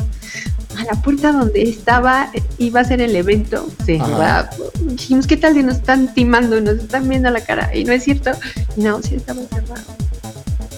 A la puerta donde estaba, iba a ser el evento. cerrado. Dijimos, ¿qué tal si nos están timando nos están viendo la cara? Y no es cierto. No, sí estaba cerrado.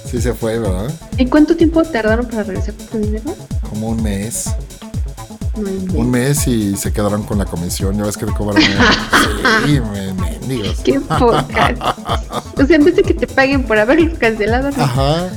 Sí se fue, ¿verdad? ¿En cuánto tiempo tardaron para regresar con tu dinero? Como un mes. No. Un mes y se quedaron con la comisión. Ya ves que te cobran. Sí, me- mendigos. Qué poca. O sea, en vez de que te paguen por haberlos cancelado, no. Ajá.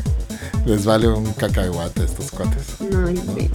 Les vale un cacahuate estos cuates. No inventes.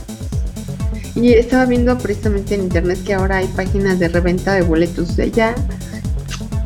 Y estaba viendo precisamente en internet que ahora hay páginas de reventa de boletos. Sea, ya,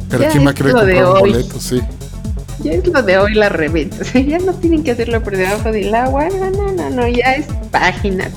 Pero Ya ¿quién va a querer de comprar un boleto? Sí. ya es lo de hoy la reventa. O sea, ya no tienen que hacerlo por debajo del agua. No, no, no, no. Ya es página.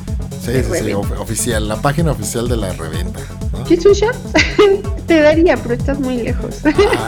Sí, De sí, sí, oficial, la página oficial de la reventa. ¿no? ¿Qué es un shot? Te daría, pero estás muy lejos.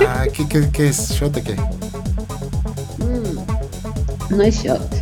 Ah, ¿qué, qué, qué es? ¿Shot de qué? Mm, No es shot.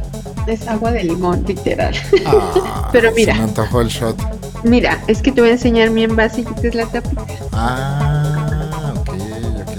Es agua de limón, literal. Ah, Pero mira. Se me antojó el shot. Mira, es que te voy a enseñar mi envase y es la tapita. Ah, ok, ok,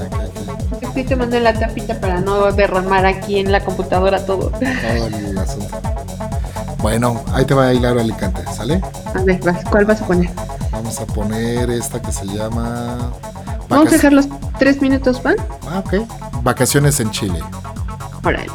ok, estoy tomando la tapita para no derramar aquí en la computadora todo. Todo el asunto. Bueno, ahí te va a hilar Alicante, ¿sale? A ver, vas, ¿cuál vas a poner? Vamos a poner esta que se llama. Vamos a dejar los tres minutos, ¿van? Ah, ok. Vacaciones en Chile, Órale.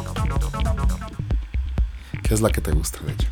Que es la que te gusta, de hecho.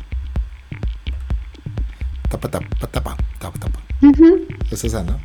Tapa, tapa, tapa, tapa, tapa. Ujú. Es esa, ¿no?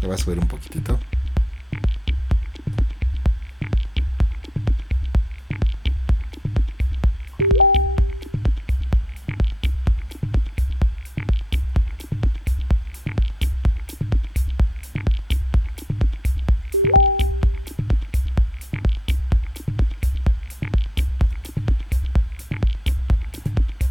Le voy a subir un poquitito.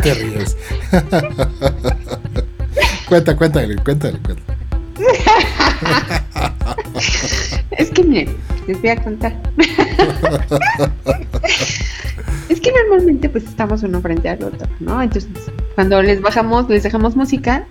Te ríes? cuenta, cuéntale, cuéntale, cuéntale. es que miren, les voy a contar. es que normalmente pues estamos uno frente al otro, ¿no? Entonces, cuando les bajamos, les dejamos música,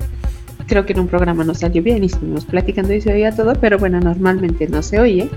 creo que en un programa no salió bien y estuvimos platicando y se oía todo, pero bueno, normalmente no se oye.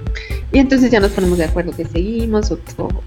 Y entonces ya nos ponemos de acuerdo que seguimos o,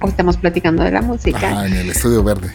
estamos platicando de la música. Ah, en el estudio verde.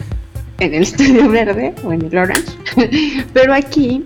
En el estudio verde o en el orange. pero aquí,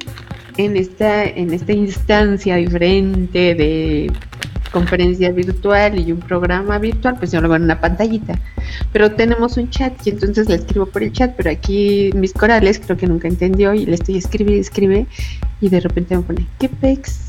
en esta, en esta instancia diferente de conferencia virtual y un programa virtual, pues yo lo veo en una pantallita. Pero tenemos un chat y entonces le escribo por el chat, pero aquí mis corales creo que nunca entendió y le estoy escribe y escribe y de repente me pone, ¿qué pex?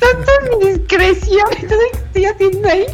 Tanto mi discreción, entonces estoy haciendo ahí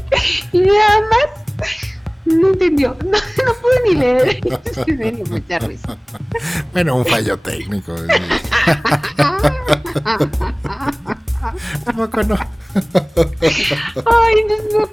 y nada más no entendió, no, no pude ni leer. mucha risa. Bueno, un fallo técnico. Tampoco no. Ay, no, no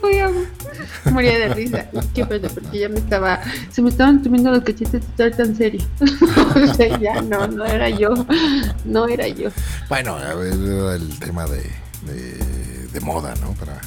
a morir de risa. Qué pena, porque ya me estaba, se me estaban tumiendo los cachetes de estar tan serio. o sea, ya no, no era yo, no era yo. Bueno, a ver, el tema de, de, de moda, ¿no? Para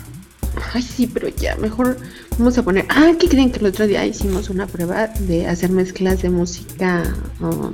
Ay, sí, pero ya, mejor vamos a poner. Ah, ¿qué creen que el otro día hicimos una prueba de hacer mezclas de música? Um,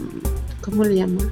¿Cómo le llama?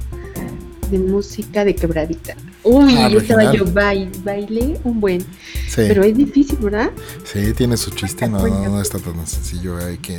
De música de quebradita. Uy, ah, estaba yo baile un buen. Sí. Pero es difícil, ¿verdad? Sí, tiene su chiste, no, no, está tan sencillo. Hay que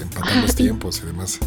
empatar los tiempos y demás.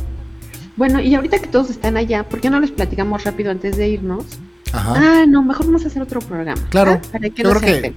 Bueno, y ahorita que todos están allá, ¿por qué no les platicamos rápido antes de irnos? Ajá. Ah, no, mejor vamos a hacer otro programa. Claro. Para que yo creo que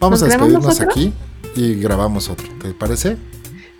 Vamos a despedirnos aquí y grabamos otro, ¿te parece?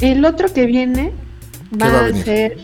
El otro que viene va, a, ser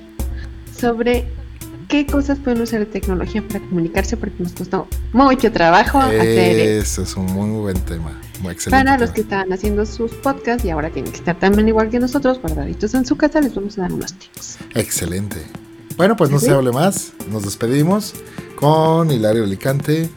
sobre qué cosas pueden usar de tecnología para comunicarse porque nos costó mucho trabajo hacer eso es un muy buen tema muy excelente para los que estaban haciendo sus podcasts y ahora tienen que estar también igual que nosotros guardaditos en su casa les vamos a dar unos tips. Excelente. Bueno pues no se hable más. Nos despedimos con Hilario Alicante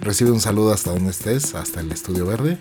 Recibe un saludo hasta donde estés, hasta el estudio verde.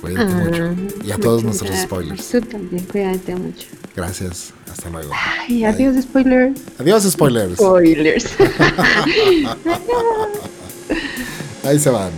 Cuídate ah, mucho. Y a todos nuestros spoilers. Tú también, cuídate mucho. Gracias, hasta luego. Ay, adiós, spoilers. Adiós, spoilers. Spoilers. Ahí se van.